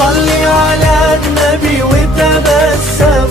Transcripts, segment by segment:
صلي على النبي وتبسم.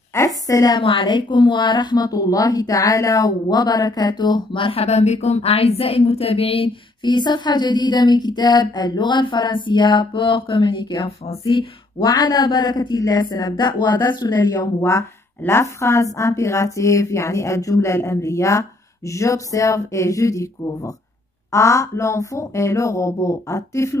السلام عليكم ورحمة الله تعالى وبركاته. مرحبا بكم أعزائي المتابعين في صفحة جديدة من كتاب اللغة الفرنسية pour communiquer en français. وعلى بركة الله سنبدأ ودرسنا اليوم هو la phrase impérative يعني الجملة الأمرية. J'observe et je découvre. A l'enfant et le robot الطفل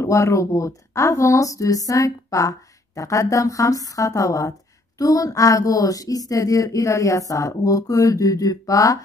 والروبوت avance de 5 pas تقدم خمس خطوات tourne à gauche استدير إلى اليسار recule de deux pas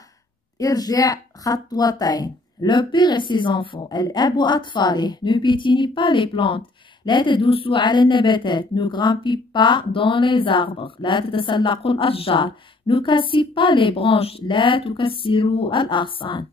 ارجع خطوتين le père et ses enfants الأب وأطفاله ne piétinent pas les plantes لا تدوسوا على النباتات ne grimpez pas dans les arbres لا تتسلقوا الأشجار ne cassez pas les branches لا تكسروا الأغصان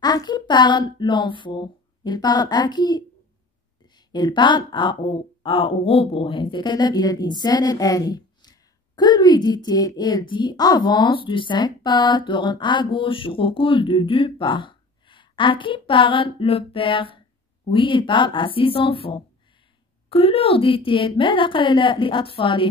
À qui parle l'enfant? Il parle à qui? Il parle à, à au robot. Que lui dit-il? Il dit avance de cinq pas, tourne à gauche, recule de deux pas. À qui parle le père? Oui, il parle à ses enfants. Que leur dit-il?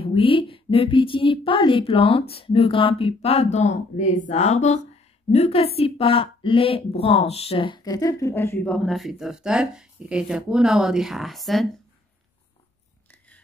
Oui, ne pitié pas les plantes, ne grimpez pas dans les arbres ne cassez pas les branches. كتبت الأجوبة هنا في الدفتر لكي تكون واضحة أحسن.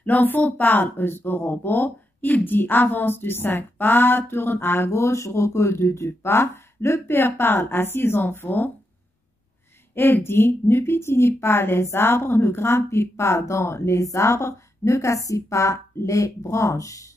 L'enfant parle au robot. Il dit avance de cinq pas, tourne à gauche, recule de deux pas. Le père parle à ses enfants. Il dit ne piétinez pas les arbres, ne grimpez pas dans les arbres, ne cassez pas les branches.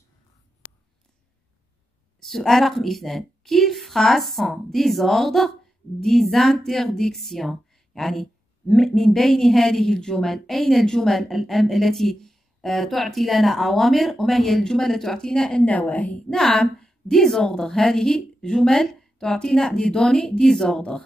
سؤال رقم اثنان Quelles phrases sont des ordres, des interdictions. يعني من بين هذه الجمل أين الجمل التي تعطي لنا أوامر وما هي الجمل التي تعطينا النواهي؟ نعم ديزوردر هذه جمل تعطينا دي دوني ديزوردر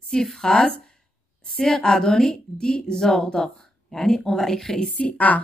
سي فراز سير donner des ordres يعني on va écrire ici A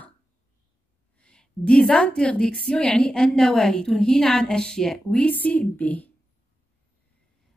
interdictions يعني النواهي تنهينا عن أشياء. Oui c'est B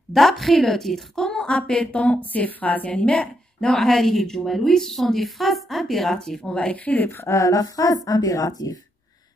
D'après le titre, comment appelle-t-on ces phrases? Oui, ce sont des phrases impératives. On va écrire euh, la phrase impérative.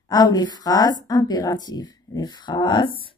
Ah, les phrases impératives. Les phrases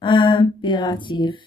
impératives.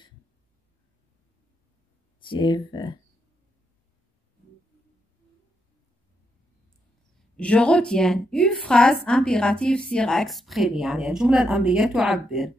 Je retiens une phrase impérative sera exprimée يعني الجملة الأمرية تعبر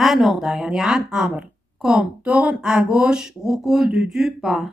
un ordre يعني عن أمر comme tourne à gauche, recule de deux pas.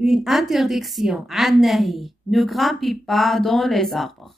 Une interdiction, عن ne grimpez pas dans les arbres.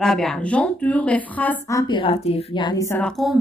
رابعا j'entoure les phrases impératives يعني سنقوم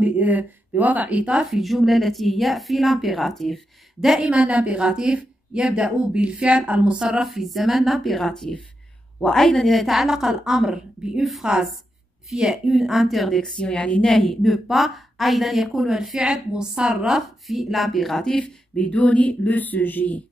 بوضع إطار في الجملة التي هي في الامبيراتيف دائما الامبيراتيف يبدأ بالفعل المصرف في الزمن الامبيراتيف وأيضا إذا تعلق الأمر بأن phrase فيها une interdiction يعني نهي ne pas أيضا يكون الفعل مصرف في l'impératif بدون le sujet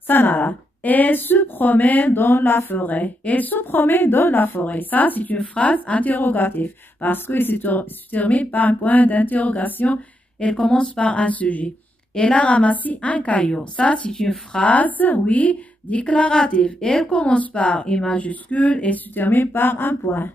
سنرى Elle se promène dans la forêt. Elle se promène dans la forêt. Ça, c'est une phrase interrogative parce qu'il se termine par un point d'interrogation. Elle commence par un sujet. Elle a ramassé un caillou. Ça, c'est une phrase, oui, déclarative. Elle commence par une majuscule et se termine par un point.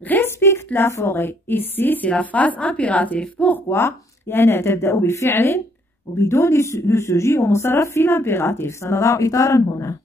respecte la forêt. Ici, c'est la phrase impérative. Pourquoi لأنها تبدأ بفعل وبدون لسوجي ومصرف في الامبيراتيف سنضع إطارا هنا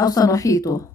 أو سنحيطه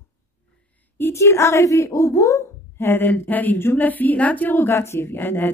Est-il arrivé au bout هذا هذه الجملة في l'interrogative لأنها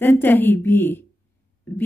تنتهي ب ب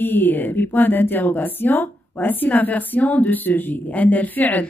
ببوان d'interrogation وأسي l'inversion de sujet لأن الفعل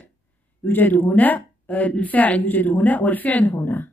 يوجد هنا الفاعل يوجد هنا والفعل هنا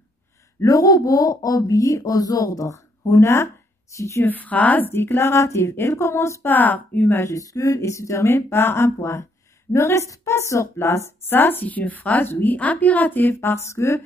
Le robot obéit aux ordres. Huna, c'est une phrase déclarative. Elle commence par une majuscule et se termine par un point. Ne reste pas sur place. Ça, c'est une phrase, oui, impérative parce que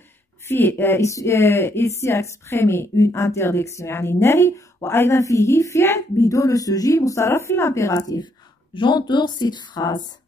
il s'y exprimé une interdiction يعني النهي وأيضا فيه فعل بدون le sujet مصرف في l'impératif. J'entoure cette phrase.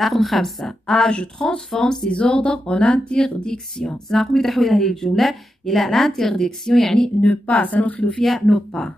رقم خمسة A je transforme ces ordres en interdiction سنقوم بتحويل هذه الجملة إلى l'interdiction يعني ne pas سندخل فيها ne pas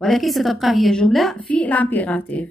ولكن ستبقى هي جملة في l'impératif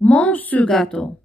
mange ce gâteau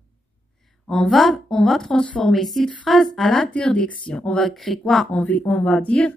on va, on va transformer cette phrase à l'interdiction. On va écrire quoi on va, on va dire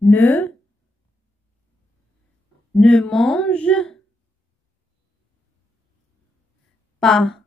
ne, ne mange pas.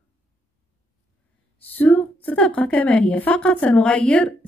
سو ستبقى كما هي فقط سنغير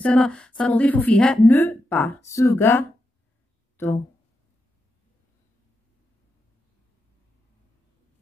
سنضيف فيها ne pas ce gâteau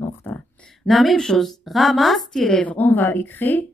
نقطة La même chose, ramasse tes lèvres. On va écrire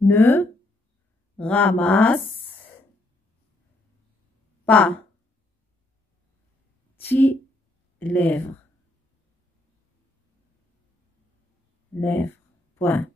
ne ramasse pas tes lèvres. Lèvres. Point.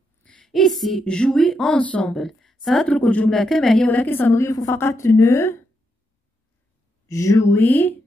Ici, jouer ensemble. سنترك الجملة كما هي ولكن سنضيف فقط ne jouer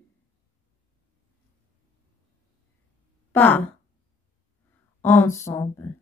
pas ensemble.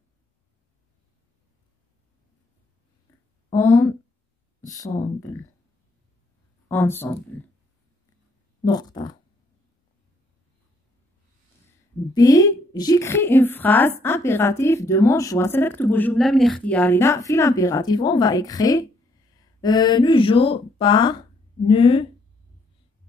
ensemble ensemble نقطة B j'écris une phrase impérative de mon choix سنكتب جملة من اختيارنا في l'impératif on va écrire euh, ne joue pas ne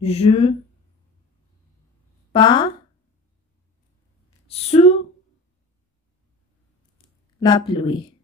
joue pas sous la pluie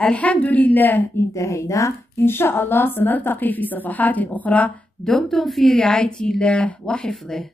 الحمد لله انتهينا. إن شاء الله سنلتقي في صفحات أخرى. دمتم في رعاية الله وحفظه.